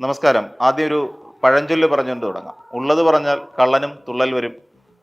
നമസ്കാരം. ആദ്യം ഒരു പഴഞ്ചൊല്ല് പറഞ്ഞുകൊണ്ട് തുടങ്ങാം. ഉള്ളത് പറഞ്ഞാൽ കള്ളനും തുള്ളൽ വരും.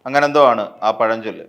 അങ്ങനെ എന്തോ ആണ് ആ പഴഞ്ചൊല്ല്.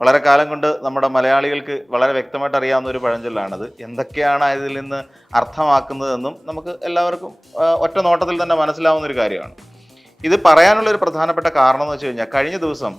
വളരെ കാലം കൊണ്ട് നമ്മുടെ മലയാളികൾക്ക് വളരെ വ്യക്തമായിട്ട് അറിയാവുന്ന ഒരു പഴഞ്ചൊല്ലാണത്. എന്തൊക്കെയാണ് ഇതിൽ നിന്ന് അർത്ഥമാക്കുന്നതെന്നും നമുക്ക് എല്ലാവർക്കും ഒറ്റ നോട്ടത്തിൽ തന്നെ മനസ്സിലാവുന്ന ഒരു കാര്യമാണ്. ഇത് പറയാനുള്ള ഒരു പ്രധാനപ്പെട്ട കാരണം എന്ന് വെച്ച് കഴിഞ്ഞാൽ കഴിഞ്ഞ ദിവസം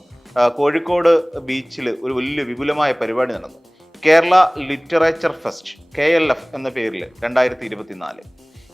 കോഴിക്കോട് ബീച്ചിൽ ഒരു വലിയ വിപുലമായ പരിപാടി നടന്നു. Kerala literature fest K L F എന്ന പേരിൽ രണ്ടായിരത്തി ഇരുപത്തിനാല്.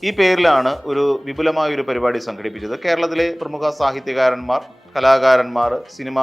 ഈ പേരിലാണ് ഒരു വിപുലമായ ഒരു പരിപാടി സംഘടിപ്പിച്ചത്. കേരളത്തിലെ പ്രമുഖ സാഹിത്യകാരന്മാർ കലാകാരന്മാർ സിനിമ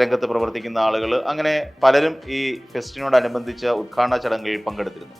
രംഗത്ത് പ്രവർത്തിക്കുന്ന ആളുകൾ അങ്ങനെ പലരും ഈ ഫെസ്റ്റിനോടനുബന്ധിച്ച ഉദ്ഘാടന ചടങ്ങിൽ പങ്കെടുത്തിരുന്നു.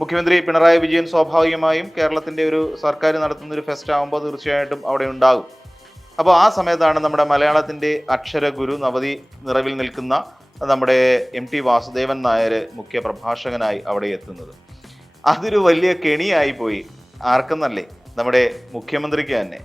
മുഖ്യമന്ത്രി പിണറായി വിജയൻ സ്വാഭാവികമായും കേരളത്തിന്റെ ഒരു സർക്കാർ നടത്തുന്ന ഒരു ഫെസ്റ്റ് ആകുമ്പോൾ തീർച്ചയായിട്ടും അവിടെ ഉണ്ടാകും. അപ്പോൾ ആ സമയത്താണ് നമ്മുടെ മലയാളത്തിന്റെ അക്ഷരഗുരു നവതി നിറവിൽ നിൽക്കുന്ന നമ്മുടെ എം ടി വാസുദേവൻ നായർ മുഖ്യ പ്രഭാഷകനായി അവിടെ എത്തുന്നത്. അതൊരു വലിയ കെണിയായി പോയി. ആർക്കെന്നല്ലേ? നമ്മുടെ മുഖ്യമന്ത്രിക്ക് തന്നെ.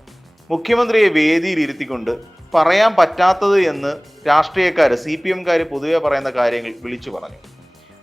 മുഖ്യമന്ത്രിയെ വേദിയിൽ ഇരുത്തിക്കൊണ്ട് പറയാൻ പറ്റാത്തത് എന്ന് രാഷ്ട്രീയക്കാർ സി പി എംകാർ പൊതുവെ പറയുന്ന കാര്യങ്ങൾ വിളിച്ചു പറഞ്ഞു.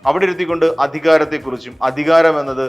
അവിടെ ഇരുത്തിക്കൊണ്ട് അധികാരത്തെക്കുറിച്ചും അധികാരം എന്നത്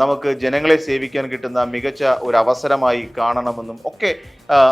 നമുക്ക് ജനങ്ങളെ സേവിക്കാൻ കിട്ടുന്ന മികച്ച ഒരു അവസരമായി കാണണമെന്നും ഒക്കെ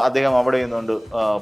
അദ്ദേഹം അവിടെ നിന്നുകൊണ്ട്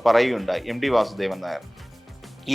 പറയുകയുണ്ടായി. M D Vasudevan Nair.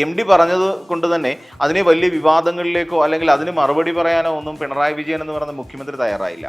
M D പറഞ്ഞത് കൊണ്ട് തന്നെ അതിനെ വലിയ വിവാദങ്ങളിലേക്കോ അല്ലെങ്കിൽ അതിന് മറുപടി പറയാനോ ഒന്നും പിണറായി വിജയൻ എന്ന് പറയുന്ന മുഖ്യമന്ത്രി തയ്യാറായില്ല.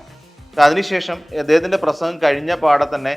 അതിനുശേഷം അദ്ദേഹത്തിന്റെ പ്രസംഗം കഴിഞ്ഞ പാടെ തന്നെ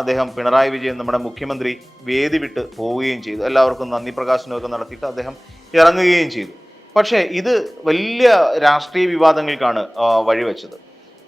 അദ്ദേഹം പിണറായി വിജയൻ നമ്മുടെ മുഖ്യമന്ത്രി വേദി വിട്ട് പോവുകയും ചെയ്തു. എല്ലാവർക്കും നന്ദി പ്രകാശനമൊക്കെ നടത്തിയിട്ട് അദ്ദേഹം ഇറങ്ങുകയും ചെയ്തു. പക്ഷേ ഇത് വലിയ രാഷ്ട്രീയ വിവാദങ്ങൾക്കാണ് വഴിവെച്ചത്.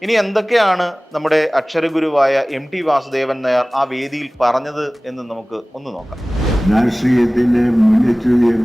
ഇനി എന്തൊക്കെയാണ് നമ്മുടെ അക്ഷരഗുരുവായ എം ടി വാസുദേവൻ നായർ ആ വേദിയിൽ പറഞ്ഞത് എന്ന് നമുക്ക് ഒന്ന് നോക്കാം. രാഷ്ട്രീയത്തിലെ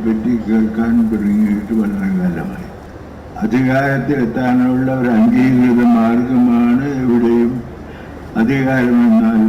പറ്റി കേൾക്കാൻ തുടങ്ങിയിട്ട് വളരെ കാലമായി. അധികാരത്തിലെത്താനുള്ള ഒരു അംഗീകൃത മാർഗമാണ് എവിടെയും അധികാരമെന്നാൽ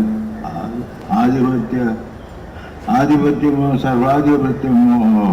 ആധിപത്യ ആധിപത്യമോ സർവാധിപത്യമോ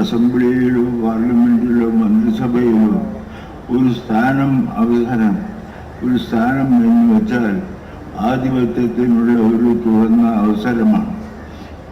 അസംബ്ലിയിലോ പാർലമെന്റിലോ മന്ത്രിസഭയിലോ ഒരു സ്ഥാനം അവസരം ഒരു സ്ഥാനം എന്ന് വെച്ചാൽ ആധിപത്യത്തിനുള്ള ഒരു തുറന്ന അവസരമാണ്.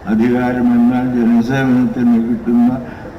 അധികാരമെന്നാൽ ജനസേവനത്തിന് കിട്ടുന്ന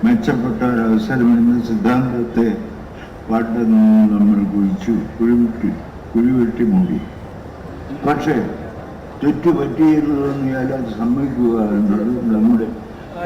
മെച്ചപ്പെട്ട ഒരവസരമെന്ന സിദ്ധാന്തത്തെ നിന്ന് നമ്മൾ കുഴിച്ചു കുഴിവിട്ടി കുഴിവെട്ടി മൂടി. പക്ഷേ തെറ്റുപറ്റിയെന്ന് തോന്നിയാൽ അത് സമ്മതിക്കുക എന്നത് നമ്മുടെ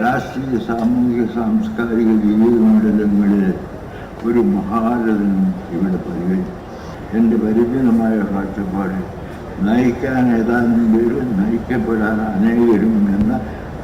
രാഷ്ട്രീയ സാമൂഹിക സാംസ്കാരിക ജീവിത മണ്ഡലങ്ങളിൽ ഒരു മഹാരഥൻ ഇവിടെ പരിഗണിച്ചു എന്റെ പരിചിതമായ കാഴ്ചപ്പാട് നയിക്കാൻ ഏതാനും പേരും നയിക്കപ്പെടാൻ അനേകരും എന്ന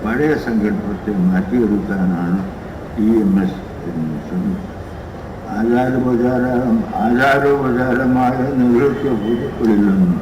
പഴയ സങ്കല്പത്തെ മാറ്റിയെടുക്കാനാണ് ഇ എം എസ് ആചാരോപചാരം ആചാരോപചാരമായ പൂജകളിൽ നിന്നും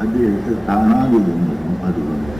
അദ്ദേഹത്തെ കാണാതിരുന്നതും അതുകൊണ്ട്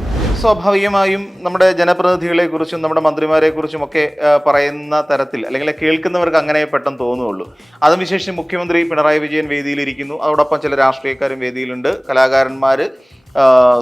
സ്വാഭാവികമായും നമ്മുടെ ജനപ്രതിനിധികളെ കുറിച്ചും നമ്മുടെ മന്ത്രിമാരെ കുറിച്ചും ഒക്കെ പറയുന്ന തരത്തിൽ അല്ലെങ്കിൽ കേൾക്കുന്നവർക്ക് അങ്ങനെ പെട്ടെന്ന് തോന്നുള്ളൂ അതും വിശേഷം മുഖ്യമന്ത്രി പിണറായി വിജയൻ വേദിയിലിരിക്കുന്നു. അതോടൊപ്പം ചില രാഷ്ട്രീയക്കാരും വേദിയിലുണ്ട്. കലാകാരന്മാർ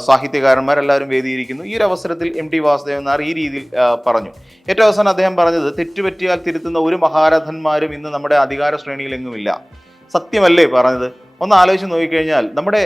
സാഹിത്യകാരന്മാർ എല്ലാവരും വേദിയിരിക്കുന്നു ഈ ഒരു അവസരത്തിൽ എം ടി വാസുദേവൻ നായർ ഈ രീതിയിൽ പറഞ്ഞു. ഏറ്റവും അവസാനം അദ്ദേഹം പറഞ്ഞത് തെറ്റുപറ്റിയാൽ തിരുത്തുന്ന ഒരു മഹാരഥന്മാരും ഇന്ന് നമ്മുടെ അധികാര ശ്രേണിയിലെങ്ങുമില്ല. സത്യമല്ലേ പറഞ്ഞത്? ഒന്ന് ആലോചിച്ച് നോക്കിക്കഴിഞ്ഞാൽ നമ്മുടെ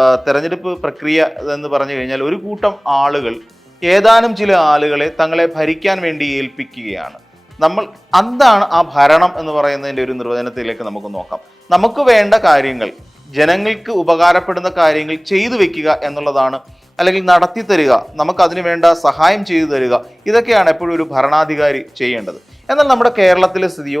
തെരഞ്ഞെടുപ്പ് പ്രക്രിയ എന്ന് പറഞ്ഞു കഴിഞ്ഞാൽ ഒരു കൂട്ടം ആളുകൾ ഏതാനും ചില ആളുകളെ തങ്ങളെ ഭരിക്കാൻ വേണ്ടി ഏൽപ്പിക്കുകയാണ്. നമ്മൾ അതാണ് ആ ഭരണം എന്ന് പറയുന്നതിന്റെ ഒരു നിർവചനത്തിലേക്ക് നമുക്ക് നോക്കാം. നമുക്ക് വേണ്ട കാര്യങ്ങൾ ജനങ്ങൾക്ക് ഉപകാരപ്പെടുന്ന കാര്യങ്ങൾ ചെയ്തു വെക്കുക എന്നുള്ളതാണ്. അല്ലെങ്കിൽ നടത്തി തരിക നമുക്ക് അതിനു വേണ്ട സഹായം ചെയ്തു തരിക ഇതൊക്കെയാണ് എപ്പോഴും ഒരു ഭരണാധികാരി ചെയ്യേണ്ടത്. എന്നാൽ നമ്മുടെ കേരളത്തിലെ സ്ഥിതിയോ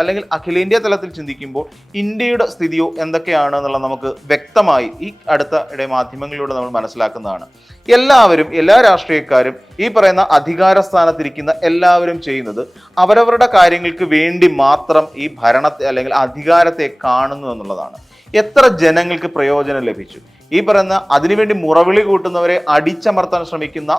അല്ലെങ്കിൽ അഖിലേന്ത്യാ തലത്തിൽ ചിന്തിക്കുമ്പോൾ ഇന്ത്യയുടെ സ്ഥിതിയോ എന്തൊക്കെയാണ് എന്നുള്ള നമുക്ക് വ്യക്തമായി ഈ അടുത്ത ഇടെ മാധ്യമങ്ങളിലൂടെ നമ്മൾ മനസ്സിലാക്കുന്നതാണ്. എല്ലാവരും എല്ലാ രാഷ്ട്രീയക്കാരും ഈ പറയുന്ന അധികാര സ്ഥാനത്തിരിക്കുന്ന എല്ലാവരും ചെയ്യുന്നത് അവരവരുടെ കാര്യങ്ങൾക്ക് വേണ്ടി മാത്രം ഈ ഭരണത്തെ അല്ലെങ്കിൽ അധികാരത്തെ കാണുന്നു എന്നുള്ളതാണ്. എത്ര ജനങ്ങൾക്ക് പ്രയോജനം ലഭിച്ചു? ഈ പറയുന്ന അതിനുവേണ്ടി മുറവിളി കൂട്ടുന്നവരെ അടിച്ചമർത്താൻ ശ്രമിക്കുന്ന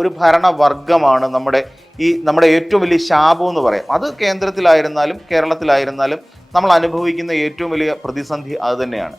ഒരു ഭരണവർഗമാണ് നമ്മുടെ ഈ നമ്മുടെ ഏറ്റവും വലിയ ശാപം എന്ന് പറയാം. അത് കേന്ദ്രത്തിലായിരുന്നാലും കേരളത്തിലായിരുന്നാലും നമ്മൾ അനുഭവിക്കുന്ന ഏറ്റവും വലിയ പ്രതിസന്ധി അത് തന്നെയാണ്.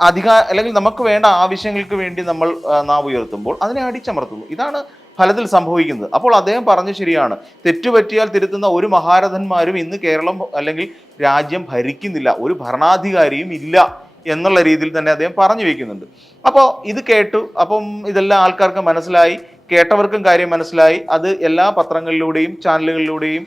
അധികാര അല്ലെങ്കിൽ നമുക്ക് വേണ്ട ആവശ്യങ്ങൾക്ക് വേണ്ടി നമ്മൾ നാവ് ഉയർത്തുമ്പോൾ അതിനെ അടിച്ചമർത്തുന്നു. ഇതാണ് ഫലത്തിൽ സംഭവിക്കുന്നത്. അപ്പോൾ അദ്ദേഹം പറഞ്ഞു ശരിയാണ്. തെറ്റുപറ്റിയാൽ തിരുത്തുന്ന ഒരു മഹാരഥന്മാരും ഇന്ന് കേരളം അല്ലെങ്കിൽ രാജ്യം ഭരിക്കുന്നില്ല. ഒരു ഭരണാധികാരിയും ഇല്ല എന്നുള്ള രീതിയിൽ തന്നെ അദ്ദേഹം പറഞ്ഞു വെക്കുന്നുണ്ട്. അപ്പോൾ ഇത് കേട്ടു. അപ്പം ഇതെല്ലാം ആൾക്കാർക്ക് മനസ്സിലായി. കേട്ടവർക്കും കാര്യം മനസ്സിലായി. അത് എല്ലാ പത്രങ്ങളിലൂടെയും ചാനലുകളിലൂടെയും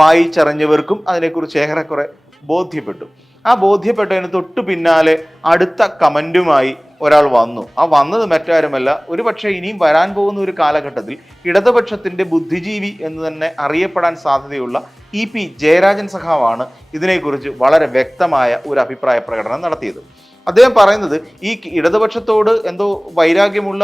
വായിച്ചറിഞ്ഞവർക്കും അതിനെക്കുറിച്ച് ഏറെക്കുറെ ബോധ്യപ്പെട്ടു. ആ ബോധ്യപ്പെട്ടതിന് തൊട്ടു പിന്നാലെ അടുത്ത കമന്റുമായി ഒരാൾ വന്നു. ആ വന്നത് മറ്റാരുമല്ല ഒരു പക്ഷേ ഇനിയും വരാൻ പോകുന്ന ഒരു കാലഘട്ടത്തിൽ ഇടതുപക്ഷത്തിന്റെ ബുദ്ധിജീവി എന്ന് തന്നെ അറിയപ്പെടാൻ സാധ്യതയുള്ള ഇ പി ജയരാജൻ സഖാവാണ് ഇതിനെക്കുറിച്ച് വളരെ വ്യക്തമായ ഒരു അഭിപ്രായ പ്രകടനം നടത്തിയത്. അദ്ദേഹം പറയുന്നത് ഈ ഇടതുപക്ഷത്തോട് എന്തോ വൈരാഗ്യമുള്ള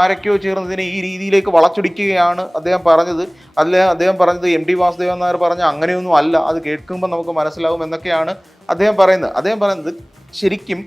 ആരൊക്കെയോ ചേർന്നതിനെ ഈ രീതിയിലേക്ക് വളച്ചൊടിക്കുകയാണ് അദ്ദേഹം പറഞ്ഞത്. അല്ല അദ്ദേഹം പറഞ്ഞത് എം ഡി വാസുദേവൻ നായർ പറഞ്ഞ അങ്ങനെയൊന്നും അല്ല അത് കേൾക്കുമ്പോൾ നമുക്ക് മനസ്സിലാവും എന്നൊക്കെയാണ് അദ്ദേഹം പറയുന്നത്. അദ്ദേഹം പറയുന്നത് ശരിക്കും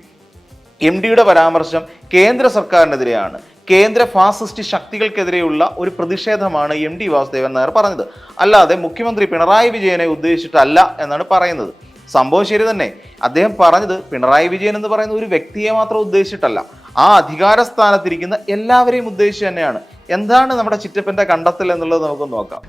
എം ഡിയുടെ പരാമർശം കേന്ദ്ര സർക്കാരിനെതിരെയാണ്. കേന്ദ്ര ഫാസിസ്റ്റ് ശക്തികൾക്കെതിരെയുള്ള ഒരു പ്രതിഷേധമാണ് എം ഡി വാസുദേവൻ നായർ പറഞ്ഞത്. അല്ലാതെ മുഖ്യമന്ത്രി പിണറായി വിജയനെ ഉദ്ദേശിച്ചിട്ടല്ല എന്നാണ് പറയുന്നത്. സംഭവം ശരി തന്നെ. അദ്ദേഹം പറഞ്ഞത് പിണറായി വിജയൻ എന്ന് പറയുന്ന ഒരു വ്യക്തിയെ മാത്രം ഉദ്ദേശിച്ചിട്ടല്ല. ആ അധികാര സ്ഥാനത്തിരിക്കുന്ന എല്ലാവരെയും ഉദ്ദേശിച്ച് തന്നെയാണ്. എന്താണ് നമ്മുടെ ചിറ്റപ്പന്റെ കണ്ടെത്തൽ എന്നുള്ളത് നമുക്ക് നോക്കാം.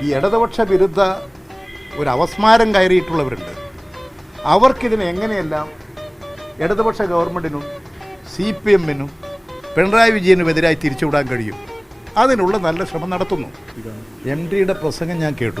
ഈ ഇടതുപക്ഷ വിരുദ്ധ ഒരു അവസ്മാരം കയറിയിട്ടുള്ളവരുണ്ട്. അവർക്കിതിനെ എങ്ങനെയെല്ലാം ഇടതുപക്ഷ ഗവൺമെന്റിനും സി പി എമ്മിനും പിണറായി വിജയനുമെതിരായി തിരിച്ചുവിടാൻ കഴിയും? അതിനുള്ള നല്ല ശ്രമം നടത്തുന്നു. എം ഡിയുടെ പ്രസംഗം ഞാൻ കേട്ടു.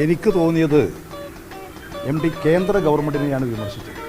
എനിക്ക് തോന്നിയത് എം ഡി കേന്ദ്ര ഗവൺമെന്റിനെയാണ് വിമർശിച്ചത്.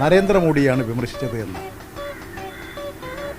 നരേന്ദ്രമോദിയാണ് വിമർശിച്ചത് എന്ന്.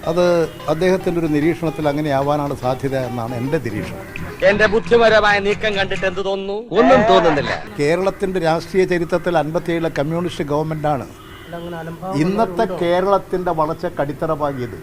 അത് അദ്ദേഹത്തിന്റെ ഒരു നിരീക്ഷണത്തിൽ അങ്ങനെ ആവാനാണ് സാധ്യത എന്നാണ് എന്റെ നിരീക്ഷണം. എന്റെ ബുദ്ധിപരമായ നീക്കം കണ്ടിട്ട് എന്ത് തോന്നുന്നു? ഒന്നും തോന്നുന്നില്ല. കേരളത്തിന്റെ രാഷ്ട്രീയ ചരിത്രത്തിൽ അൻപത്തിയേഴിലെ കമ്മ്യൂണിസ്റ്റ് ഗവൺമെന്റാണ് ഇന്നത്തെ കേരളത്തിന്റെ വളർച്ച കടിത്തറ പാകിയത്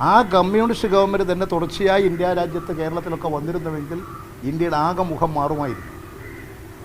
ആ കമ്മ്യൂണിസ്റ്റ് ഗവൺമെന്റ് തന്നെ തുടർച്ചയായി ഇന്ത്യ രാജ്യത്ത് കേരളത്തിലൊക്കെ വന്നിരുന്നുവെങ്കിൽ ഇന്ത്യയുടെ ആകെ മുഖം മാറുമായിരുന്നു.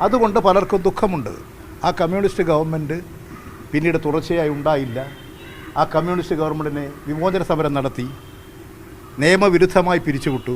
അതുകൊണ്ട് പലർക്കും ദുഃഖമുണ്ട് ആ കമ്മ്യൂണിസ്റ്റ് ഗവൺമെന്റ് പിന്നീട് തുടർച്ചയായി ഉണ്ടായില്ല ആ കമ്മ്യൂണിസ്റ്റ് ഗവൺമെന്റിനെ വിമോചന സമരം നടത്തി നിയമവിരുദ്ധമായി പിരിച്ചുവിട്ടു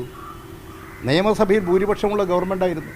നിയമസഭയിൽ ഭൂരിപക്ഷമുള്ള ഗവൺമെന്റായിരുന്നു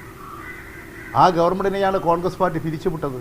ആ ഗവൺമെന്റിനെയാണ് കോൺഗ്രസ് പാർട്ടി പിരിച്ചുവിട്ടത്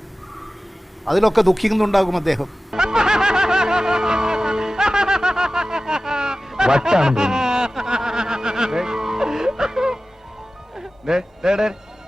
അതിലൊക്കെ ദുഃഖിക്കുന്നുണ്ടാകും അദ്ദേഹം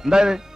എന്തായത്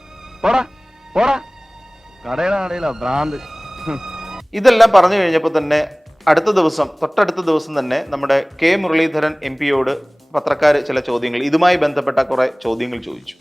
ഇതെല്ലാം പറഞ്ഞു കഴിഞ്ഞപ്പോൾ തന്നെ അടുത്ത ദിവസം തൊട്ടടുത്ത ദിവസം തന്നെ നമ്മുടെ കെ മുരളീധരൻ എം പിയോട് പത്രക്കാർ ചില ചോദ്യങ്ങൾ ഇതുമായി ബന്ധപ്പെട്ട കുറെ ചോദ്യങ്ങൾ ചോദിച്ചു.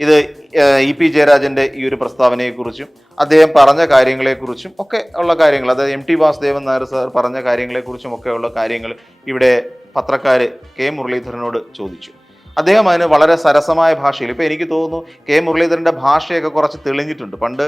ഇത് ഇ പി ജയരാജന്റെ ഈ ഒരു പ്രസ്താവനയെക്കുറിച്ചും അദ്ദേഹം പറഞ്ഞ കാര്യങ്ങളെക്കുറിച്ചും ഒക്കെ ഉള്ള കാര്യങ്ങൾ അതായത് M T Vasudevan Nair sir പറഞ്ഞ കാര്യങ്ങളെക്കുറിച്ചും ഒക്കെ ഉള്ള കാര്യങ്ങൾ ഇവിടെ പത്രക്കാർ കെ മുരളീധരനോട് ചോദിച്ചു. അദ്ദേഹം അതിന് വളരെ സരസമായ ഭാഷയിൽ ഇപ്പോൾ എനിക്ക് തോന്നുന്നു കെ മുരളീധരന്റെ ഭാഷയൊക്കെ കുറച്ച് തെളിഞ്ഞിട്ടുണ്ട്. പണ്ട്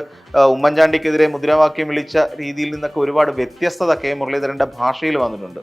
ഉമ്മൻചാണ്ടിക്കെതിരെ മുദ്രാവാക്യം വിളിച്ച രീതിയിൽ നിന്നൊക്കെ ഒരുപാട് വ്യത്യസ്തത കെ മുരളീധരന്റെ ഭാഷയിൽ വന്നിട്ടുണ്ട്.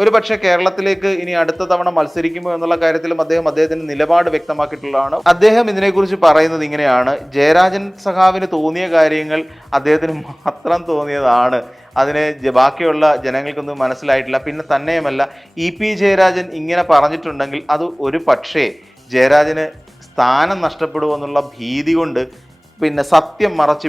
ഒരു പക്ഷേ കേരളത്തിലേക്ക് ഇനി അടുത്ത തവണ മത്സരിക്കുമോ എന്നുള്ള കാര്യത്തിലും അദ്ദേഹം അദ്ദേഹത്തിന് നിലപാട് വ്യക്തമാക്കിയിട്ടുള്ളതാണ്. അദ്ദേഹം ഇതിനെക്കുറിച്ച് പറയുന്നത് ഇങ്ങനെയാണ് ജയരാജൻ സഖാവിന് തോന്നിയ കാര്യങ്ങൾ അദ്ദേഹത്തിന് മാത്രം തോന്നിയതാണ്. അതിന് ബാക്കിയുള്ള ജനങ്ങൾക്കൊന്നും മനസ്സിലായിട്ടില്ല. പിന്നെ തന്നെയുമല്ല ഇ പി ജയരാജൻ ഇങ്ങനെ പറഞ്ഞിട്ടുണ്ടെങ്കിൽ അത് ഒരു പക്ഷേ ജയരാജന് സ്ഥാനം നഷ്ടപ്പെടുമെന്നുള്ള ഭീതി കൊണ്ട് പിന്നെ സത്യം മറച്ചു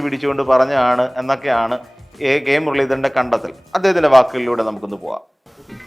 പിടിച്ചുകൊണ്ട് പറഞ്ഞതാണ് എന്നൊക്കെയാണ് എ കെ മുരളീധരന്റെ കണ്ടെത്തൽ. അദ്ദേഹത്തിന്റെ വാക്കുകളിലൂടെ നമുക്കൊന്ന് പോവാം.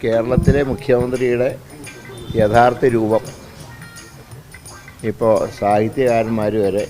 കേരളത്തിലെ മുഖ്യമന്ത്രിയുടെ യഥാർത്ഥ രൂപം ഇപ്പോൾ സാഹിത്യകാരന്മാർ വരെ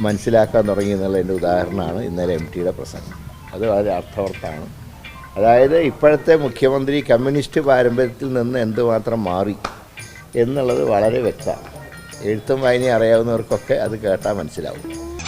മനസ്സിലാക്കാൻ തുടങ്ങി എന്നുള്ളതിന്റെ ഉദാഹരണമാണ് ഇന്നലെ എം ടിയുടെ പ്രസംഗം. അത് വളരെ അർത്ഥവർത്താണ് അതായത് ഇപ്പോഴത്തെ മുഖ്യമന്ത്രി കമ്മ്യൂണിസ്റ്റ് പാരമ്പര്യത്തിൽ നിന്ന് എന്തുമാത്രം മാറി എന്നുള്ളത് വളരെ വ്യക്തമാണ്. എഴുത്തും വായനയും അറിയാവുന്നവർക്കൊക്കെ അത് കേട്ടാൽ മനസ്സിലാവും.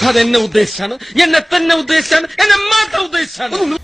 അതെന്നെ ഉദ്ദേശാണ്? എന്നെ തന്നെ ഉദ്ദേശാണ്? എന്നെ മാത്രം ഉദ്ദേശാണ്?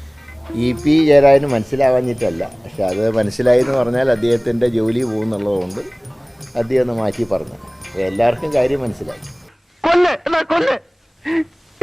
ഇ പി ജയരാജന് മനസ്സിലാവാഞ്ഞിട്ടല്ല. പക്ഷെ അത് മനസ്സിലായി എന്ന് പറഞ്ഞാൽ അദ്ദേഹത്തിന്റെ ജോലി പോകുന്നുള്ളതുകൊണ്ട് അദ്ദേഹം ഒന്ന് മാറ്റി പറഞ്ഞു. എല്ലാവർക്കും കാര്യം മനസ്സിലായി. കൊല്ലെ കൊല്ലെ.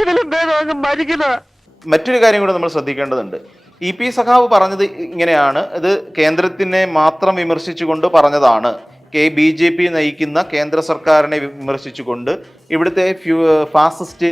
ഇതിലും ഭേദം മരിക്കുന്നതാ. മരിക്കുന്ന മറ്റൊരു കാര്യം കൂടെ നമ്മൾ ശ്രദ്ധിക്കേണ്ടതുണ്ട്. ഇ പി സഖാവ് പറഞ്ഞത് ഇങ്ങനെയാണ്. ഇത് കേന്ദ്രത്തിനെ മാത്രം വിമർശിച്ചുകൊണ്ട് പറഞ്ഞതാണ്. കെ ബി ജെ പി നയിക്കുന്ന കേന്ദ്ര സർക്കാരിനെ വിമർശിച്ചുകൊണ്ട് ഇവിടുത്തെ ഫ്യൂ ഫാസിസ്റ്റ്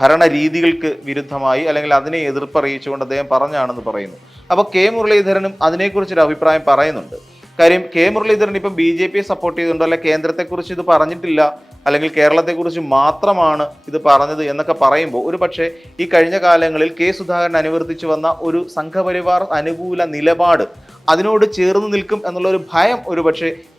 ഭരണ രീതികൾക്ക് വിരുദ്ധമായി അല്ലെങ്കിൽ അതിനെ എതിർപ്പറിയിച്ചുകൊണ്ട് അദ്ദേഹം പറഞ്ഞാണെന്ന് പറയുന്നു. അപ്പോൾ കെ മുരളീധരനും അതിനെക്കുറിച്ചൊരു അഭിപ്രായം പറയുന്നുണ്ട്. കാര്യം കെ മുരളീധരൻ ഇപ്പം ബി ജെ പിയെ സപ്പോർട്ട് ചെയ്തുകൊണ്ടോ അല്ലെ കേന്ദ്രത്തെക്കുറിച്ച് ഇത് പറഞ്ഞിട്ടില്ല? അല്ലെങ്കിൽ കേരളത്തെക്കുറിച്ച് മാത്രമാണ് ഇത് പറഞ്ഞത് എന്നൊക്കെ പറയുമ്പോൾ ഒരു പക്ഷേ ഈ കഴിഞ്ഞ കാലങ്ങളിൽ കെ സുധാകരൻ അനുവർത്തിച്ചു വന്ന ഒരു സംഘപരിവാർ അനുകൂല നിലപാട് അതിനോട് ചേർന്ന് നിൽക്കും എന്നുള്ള ഒരു ഭയം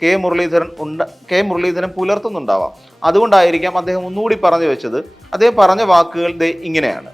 കെ മുരളീധരൻ ഉണ്ട് കെ മുരളീധരൻ പുലർത്തുന്നുണ്ടാവാം. അതുകൊണ്ടായിരിക്കാം അദ്ദേഹം ഒന്നുകൂടി പറഞ്ഞു വെച്ചത്. അദ്ദേഹം പറഞ്ഞ വാക്കുകൾ ഇങ്ങനെയാണ്.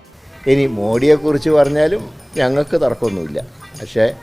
ഇനി മോഡിയെക്കുറിച്ച് പറഞ്ഞാലും ഞങ്ങൾക്ക് തർക്കമൊന്നുമില്ല. പക്ഷേ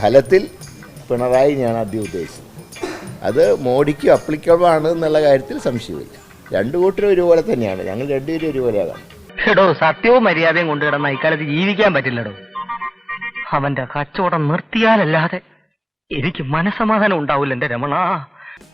ഫലത്തിൽ പിണറായി ഞാൻ ആദ്യം ഉദ്ദേശിച്ചത്. അത് മോഡിക്ക് അപ്ലിക്കബിൾ ആണ് എന്നുള്ള കാര്യത്തിൽ സംശയമില്ല. രണ്ടു കൂട്ടരും ഒരുപോലെ തന്നെയാണ്. ഞങ്ങൾ രണ്ടുപേരും ഒരുപോലെയാകാം എടോ സത്യവും മര്യാദയും കൊണ്ടു കിടന്ന ഇക്കാലത്ത് ജീവിക്കാൻ പറ്റില്ലടോ. അവന്റെ കച്ചവടം നിർത്തിയാലല്ലാതെ എനിക്ക് മനസമാധാനം ഉണ്ടാവില്ല എന്റെ രമണ.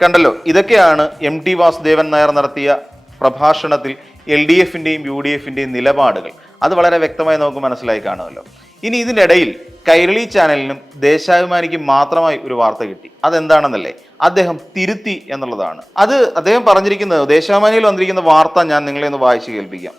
കണ്ടല്ലോ ഇതൊക്കെയാണ് എം ടി വാസുദേവൻ നായർ നടത്തിയ പ്രഭാഷണത്തിൽ എൽ ഡി എഫിന്റെയും യു ഡി എഫിന്റെയും നിലപാടുകൾ. അത് വളരെ വ്യക്തമായി നമുക്ക് മനസ്സിലായി കാണുമല്ലോ. ഇനി ഇതിനിടയിൽ കൈരളി ചാനലിനും ദേശാഭിമാനിക്കും മാത്രമായി ഒരു വാർത്ത കിട്ടി. അതെന്താണെന്നല്ലേ? അദ്ദേഹം തിരുത്തി എന്നുള്ളതാണ്. അത് അദ്ദേഹം പറഞ്ഞിരിക്കുന്നത് ദേശാഭിമാനിയിൽ വന്നിരിക്കുന്ന വാർത്ത ഞാൻ നിങ്ങളെ ഒന്ന് വായിച്ചു കേൾപ്പിക്കാം.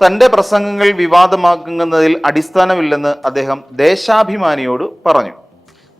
തന്റെ പ്രസംഗങ്ങൾ വിവാദമാക്കുന്നതിൽ അടിസ്ഥാനമില്ലെന്ന് അദ്ദേഹം ദേശാഭിമാനിയോട് പറഞ്ഞു.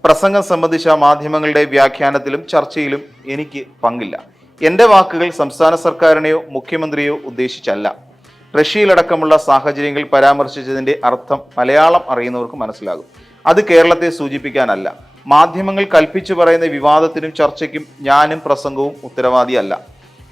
പ്രസംഗം സംബന്ധിച്ച മാധ്യമങ്ങളുടെ വ്യാഖ്യാനത്തിലും ചർച്ചയിലും എനിക്ക് പങ്കില്ല. എന്റെ വാക്കുകൾ സംസ്ഥാന സർക്കാരിനെയോ മുഖ്യമന്ത്രിയോ ഉദ്ദേശിച്ചല്ല. റഷ്യയിലടക്കമുള്ള സാഹചര്യങ്ങൾ പരാമർശിച്ചതിന്റെ അർത്ഥം മലയാളം അറിയുന്നവർക്ക് മനസ്സിലാകും. അത് കേരളത്തെ സൂചിപ്പിക്കാനല്ല. മാധ്യമങ്ങൾ കൽപ്പിച്ചു പറയുന്ന വിവാദത്തിനും ചർച്ചയ്ക്കും ഞാനും പ്രസംഗവും ഉത്തരവാദിയല്ല.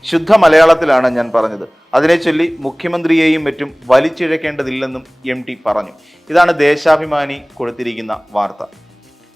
ശുദ്ധ മലയാളത്തിലാണ് ഞാൻ പറഞ്ഞത്. അതിനെ ചൊല്ലി മുഖ്യമന്ത്രിയെയും മറ്റും വലിച്ചിഴക്കേണ്ടതില്ലെന്നും എം ടി പറഞ്ഞു. ഇതാണ് ദേശാഭിമാനി കൊടുത്തിരിക്കുന്ന വാർത്ത.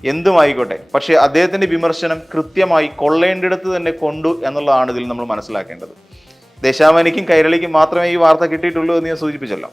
എന്തുമായിക്കോട്ടെ പക്ഷേ അദ്ദേഹത്തിന്റെ വിമർശനം കൃത്യമായി കൊള്ളേണ്ടിടത്ത് തന്നെ കൊണ്ടു എന്നുള്ളതാണ് ഇതിൽ നമ്മൾ മനസ്സിലാക്കേണ്ടത്. ദേശാഭിമാനിക്കും കൈരളിക്കും മാത്രമേ ഈ വാർത്ത കിട്ടിയിട്ടുള്ളൂ എന്ന് ഞാൻ സൂചിപ്പിച്ചല്ലോ.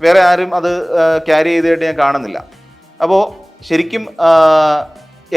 വേറെ ആരും അത് ക്യാരി ചെയ്തതായിട്ട് ഞാൻ കാണുന്നില്ല. അപ്പോൾ ശരിക്കും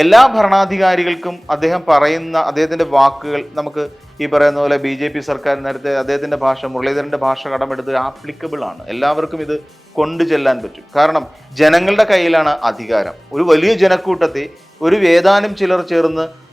എല്ലാ ഭരണാധികാരികൾക്കും അദ്ദേഹം പറയുന്ന അദ്ദേഹത്തിന്റെ വാക്കുകൾ നമുക്ക് ഈ പറയുന്ന പോലെ ബി ജെ പി സർക്കാർ നേരത്തെ അദ്ദേഹത്തിന്റെ ഭാഷ മുരളീധരന്റെ ഭാഷ കടമെടുത്ത് ആപ്ലിക്കബിൾ ആണ്. എല്ലാവർക്കും ഇത് കൊണ്ടു ചെല്ലാൻ പറ്റും. കാരണം ജനങ്ങളുടെ കയ്യിലാണ് അധികാരം. ഒരു വലിയ ജനക്കൂട്ടത്തെ ഒരു വേദാനും ചിലർ ചേർന്ന്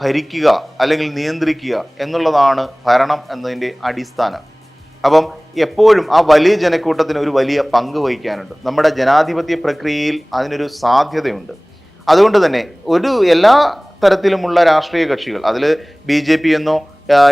ഭരിക്കുക അല്ലെങ്കിൽ നിയന്ത്രിക്കുക എന്നുള്ളതാണ് ഭരണം എന്നതിന്റെ അടിസ്ഥാനം. അപ്പം എപ്പോഴും ആ വലിയ ജനക്കൂട്ടത്തിന് ഒരു വലിയ പങ്ക് വഹിക്കാനുണ്ട്. നമ്മുടെ ജനാധിപത്യ പ്രക്രിയയിൽ അതിനൊരു സാധ്യതയുണ്ട്. അതുകൊണ്ട് തന്നെ ഒരു എല്ലാ തരത്തിലുമുള്ള രാഷ്ട്രീയ കക്ഷികൾ അതിൽ ബി ജെ പി എന്നോ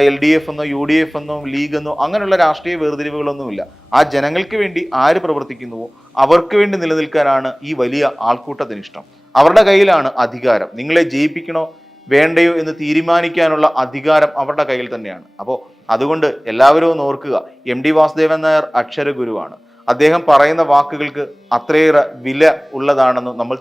എൽ ഡി എഫ് എന്നോ യു ഡി എഫ് എന്നോ ലീഗ് എന്നോ അങ്ങനെയുള്ള രാഷ്ട്രീയ വേർതിരിവുകളൊന്നുമില്ല. ആ ജനങ്ങൾക്ക് വേണ്ടി ആര് പ്രവർത്തിക്കുന്നുവോ അവർക്ക് വേണ്ടി നിലനിൽക്കാനാണ് ഈ വലിയ ആൾക്കൂട്ടത്തിന് ഇഷ്ടം അവരുടെ കയ്യിലാണ് അധികാരം. നിങ്ങളെ ജയിപ്പിക്കണോ വേണ്ടയോ എന്ന് തീരുമാനിക്കാനുള്ള അധികാരം അവരുടെ കയ്യിൽ തന്നെയാണ്. അപ്പോൾ അതുകൊണ്ട് എല്ലാവരും ഒന്ന് ഓർക്കുക എം ഡി വാസുദേവൻ നായർ അക്ഷരഗുരുവാണ് അദ്ദേഹം പറയുന്ന വാക്കുകൾക്ക് അത്രയേറെ വില ഉള്ളതാണെന്ന് നമ്മൾ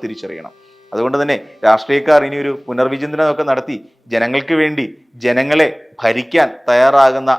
തിരിച്ചറിയണം. അതുകൊണ്ട് തന്നെ രാഷ്ട്രീയക്കാർ ഇനി ഒരു പുനർവിചിന്തനമൊക്കെ നടത്തി ജനങ്ങൾക്ക് വേണ്ടി ജനങ്ങളെ ഭരിക്കാൻ തയ്യാറാകുന്ന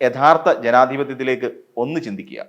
യഥാർത്ഥ ജനാധിപത്യത്തിലേക്ക് ഒന്ന് ചിന്തിക്കുക.